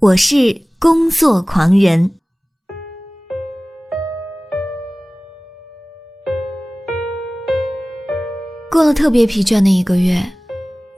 我是工作狂人。过了特别疲倦的一个月，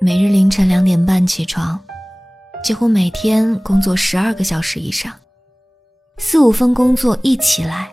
每日凌晨两点半起床，几乎每天工作十二个小时以上，四五份工作一起来，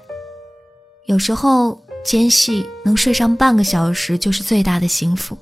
有时候间隙能睡上半个小时就是最大的幸福。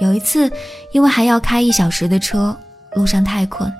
有一次，因为还要开一小时的车，路上太困。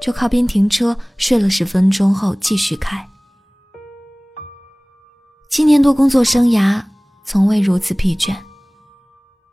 就靠边停车睡了十分钟后继续开。七年多工作生涯，从未如此疲倦，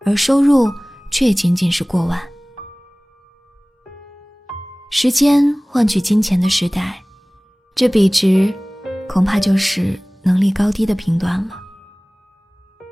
而收入却仅仅是过万。时间换取金钱的时代，这比值，恐怕就是能力高低的评断了。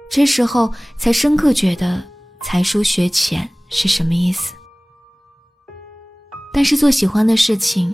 这时候才深刻觉得才疏学浅是什么意思。但是做喜欢的事情，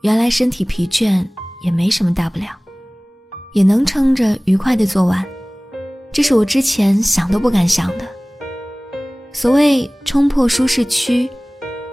原来身体疲倦也没什么大不了，也能撑着愉快的做完。这是我之前想都不敢想的。所谓冲破舒适区，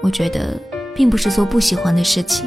我觉得并不是做不喜欢的事情，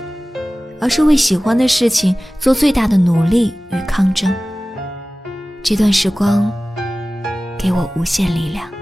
而是为喜欢的事情做最大的努力与抗争。这段时光，给我无限力量。